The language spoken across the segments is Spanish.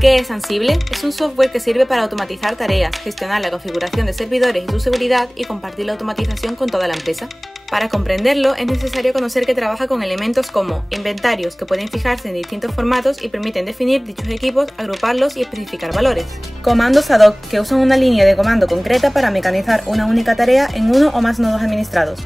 ¿Qué es Ansible? Es un software que sirve para automatizar tareas, gestionar la configuración de servidores y su seguridad y compartir la automatización con toda la empresa. Para comprenderlo es necesario conocer que trabaja con elementos como inventarios que pueden fijarse en distintos formatos y permiten definir dichos equipos, agruparlos y especificar valores. Comandos ad hoc que usan una línea de comando concreta para mecanizar una única tarea en uno o más nodos administrados.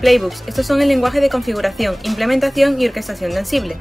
Playbooks, estos son el lenguaje de configuración, implementación y orquestación de Ansible.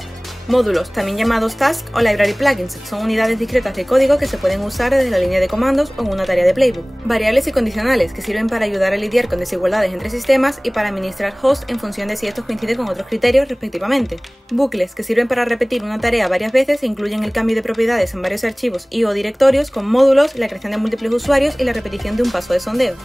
Módulos, también llamados tasks o library plugins, son unidades discretas de código que se pueden usar desde la línea de comandos o en una tarea de playbook. Variables y condicionales, que sirven para ayudar a lidiar con desigualdades entre sistemas y para administrar hosts en función de si estos coinciden con otros criterios respectivamente. Bucles, que sirven para repetir una tarea varias veces e incluyen el cambio de propiedades en varios archivos y o directorios con módulos, la creación de múltiples usuarios y la repetición de un paso de sondeo.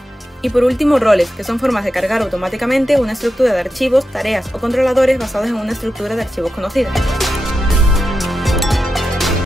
Y por último, roles, que son formas de cargar automáticamente una estructura de archivos, tareas o controladores basados en una estructura de archivos conocida.